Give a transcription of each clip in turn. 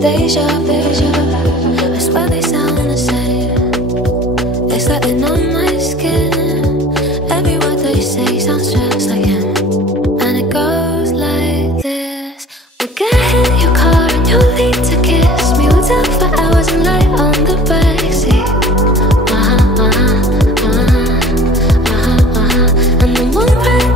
deja vu. I swear they sound the same. It's like they know my skin. Every word they say sounds just like him. And it goes like this We get in your car and you lead to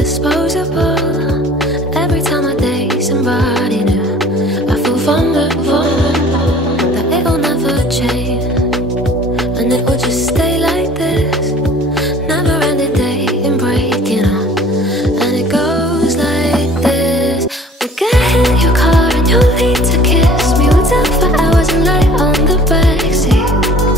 disposable. Every time I date somebody new, I feel vulnerable. That it'll never change.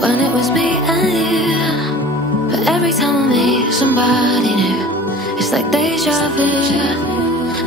when it was me and you. But every time I meet somebody new, it's like deja vu.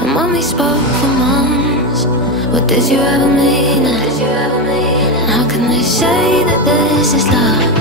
And when we spoke for months, what did you ever mean? And how can they say that this is love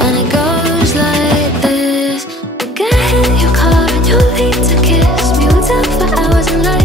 when it goes like this? Like I hit your car and you leave to kiss me, we'll talk for hours and nights.